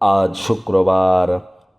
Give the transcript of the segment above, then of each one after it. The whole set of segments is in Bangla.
আজ শুক্রবার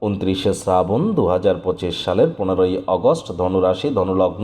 উনত্রিশে শ্রাবণ দু হাজার পঁচিশ সালের পনেরোই আগস্ট ধনুরাশি ধনুলগ্ন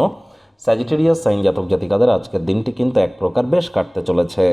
স্যাজিটেরিয়াস সাইন জাতক জাতিকাদের আজকের দিনটি কিন্তু এক প্রকার বেশ কাটতে চলেছে।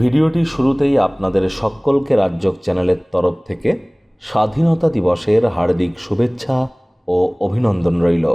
ভিডিওটি শুরুতেই আপনাদের সকলকে রাজ্যক চ্যানেলের তরফ থেকে স্বাধীনতা দিবসের হার্দিক শুভেচ্ছা ও অভিনন্দন রইল।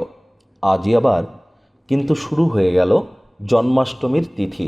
আজই আবার কিন্তু শুরু হয়ে গেল জন্মাষ্টমীর তিথি।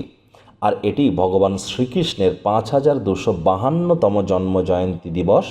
আর এটি ভগবান শ্রীকৃষ্ণের পাঁচ হাজার দুশো বাহান্নতম জন্ম জয়ন্তী দিবস।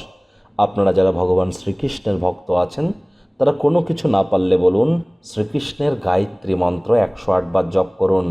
আপনারা যারা ভগবান শ্রীকৃষ্ণের ভক্ত আছেন, তারা কোনো কিছু না পারলে বলুন, শ্রীকৃষ্ণের গায়ত্রী মন্ত্র একশো আটবার জপ করুন।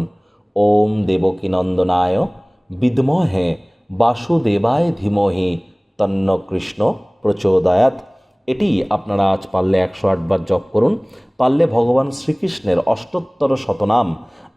ওম দেবকী নন্দনায় বিদ্মহে বাসুদেবায় ধীমহি তন্ন কৃষ্ণ প্রচোদয়াত এটি আপনারা আজ পারলে একশো আটবার জপ করুন, পারলে ভগবান শ্রীকৃষ্ণের অষ্টোত্তর শতনাম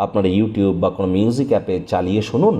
আপনারা ইউটিউব বা কোনো মিউজিক অ্যাপে চালিয়ে শুনুন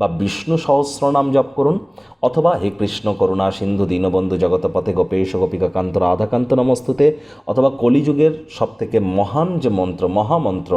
বা বিষ্ণু সহস্রনাম জপ করুন অথবা হে কৃষ্ণ করুণা সিন্ধু দীনবন্ধু জগতপথে গোপেশ গোপিকা কান্ত রাধাকান্ত নমস্তুতে অথবা কলিযুগের সবথেকে মহান যে মন্ত্র, মহামন্ত্র,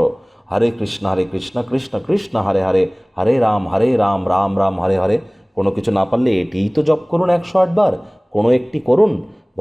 হরে কৃষ্ণ হরে কৃষ্ণ কৃষ্ণ কৃষ্ণ, হরে হরে হরে রাম হরে রাম রাম রাম, হরে হরে, কোনো কিছু না পারলে এটিই তো জপ করুন একশো আটবার, কোনো একটি করুন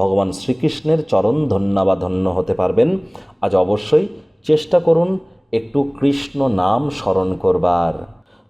ভগবান শ্রীকৃষ্ণের চরণ ধন্য বা ধন্য হতে পারবেন। আজ অবশ্যই চেষ্টা করুন একটু কৃষ্ণ নাম স্মরণ করবার।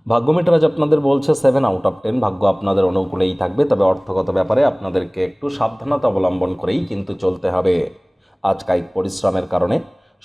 ভাগ্যমিটার আজ আপনাদের বলছে সেভেন আউট অফ টেন ভাগ্য আপনাদের অনুকূলেই থাকবে, তবে অর্থগত ব্যাপারে আপনাদেরকে একটু সাবধানতা অবলম্বন করেই কিন্তু চলতে হবে। আজ কায়িক পরিশ্রমের কারণে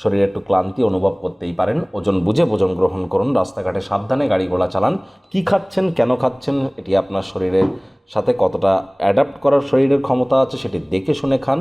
শরীরে একটু ক্লান্তি অনুভব করতেই পারেন। ওজন বুঝে ভোজন গ্রহণ করুন। রাস্তাঘাটে সাবধানে গাড়ি ঘোড়া চালান। কি খাচ্ছেন, কেন খাচ্ছেন, এটি আপনার শরীরের সাথে কতটা অ্যাডাপ্ট করার শরীরের ক্ষমতা আছে সেটি দেখে শুনে খান।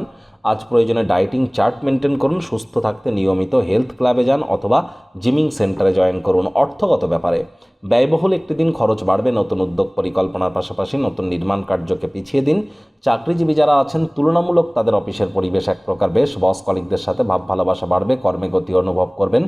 আজ প্রয়োজনে ডায়েটিং চার্ট মেনটেন করুন, সুস্থ থাকতে নিয়মিত হেলথ ক্লাবে যান অথবা জিমিং সেন্টারে জয়েন করুন। অর্থগত ব্যাপারে, ব্যয়বহুল একটি দিন খরচ বাড়বে, নতুন উদ্যোগ পরিকল্পনার পাশাপাশি নতুন নির্মাণ কার্যকে পিছিয়ে দিন। চাকরিজীবী যারা আছেন, তুলনামূলক তাদের অফিসের পরিবেশ এক প্রকার, বেশ বস কলিকদের সাথে ভাব ভালোবাসা বাড়বে, কর্মে গতি অনুভব করবেন।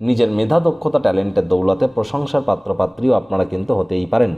নিজের মেধা, দক্ষতা, ট্যালেন্টের দৌলতে প্রশংসার পাত্রপাত্রীও আপনারা কিন্তু হতেই পারেন।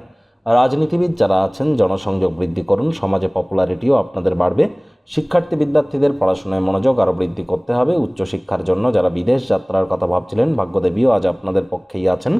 রাজনীতিবিদ যারা আছেন, জনসংযোগ বৃদ্ধি করুন, সমাজে পপুলারিটিও আপনাদের বাড়বে। শিক্ষার্থী বিদ্যার্থীদের পড়াশোনায় মনোযোগ আরও বৃদ্ধি করতে হবে। উচ্চশিক্ষার জন্য যারা বিদেশ যাত্রার কথা ভাবছিলেন, ভাগ্যদেবীও আজ আপনাদের পক্ষেই আছেন।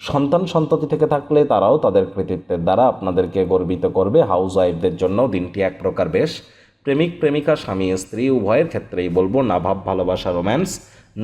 সন্তান সন্ততি থেকে থাকলে তারাও তাদের কৃতিত্বের দ্বারা আপনাদেরকে গর্বিত করবে। হাউস ওয়াইফদের জন্য দিনটি এক প্রকার বেশ। প্রেমিক, প্রেমিকা, স্বামী, স্ত্রী, উভয়ের ক্ষেত্রেই বলব, না ভাব, ভালোবাসা, রোম্যান্স।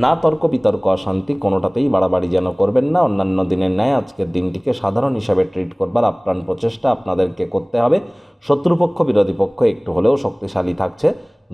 না তর্ক, বিতর্ক, অশান্তি কোনোটাতেই বাড়াবাড়ি যেন করবেন না। অন্যান্য দিনের ন্যায় আজকের দিনটিকে সাধারণ হিসাবে ট্রিট করবার আপ্রাণ প্রচেষ্টা আপনাদেরকে করতে হবে। শত্রুপক্ষ, বিরোধী পক্ষ একটু হলেও শক্তিশালী থাকছে।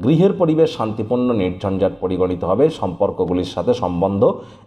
গৃহের পরিবেশ শান্তিপূর্ণ, নির্ঝঞ্ঝাট পরিগণিত হবে। সম্পর্কগুলির সাথে সম্বন্ধ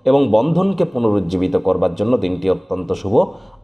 এবং বন্ধনকে পুনরুজ্জীবিত করবার জন্য দিনটি অত্যন্ত শুভ।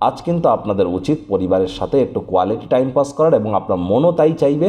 আজ কিন্তু আপনাদের উচিত পরিবারের সাথে একটু কোয়ালিটি টাইম পাস করার এবং আপনার মনও তাই চাইবে।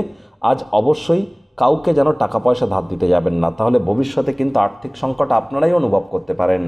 আজ অবশ্যই কাউকে যেন টাকা পয়সা ধার দিতে যাবেন না, তাহলে ভবিষ্যতে কিন্তু আর্থিক সংকট আপনারাই অনুভব করতে পারেন।